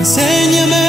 Enséñame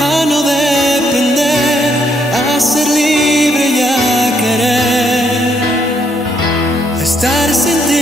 a no depender, a ser libre y a querer estar sin.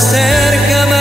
Se.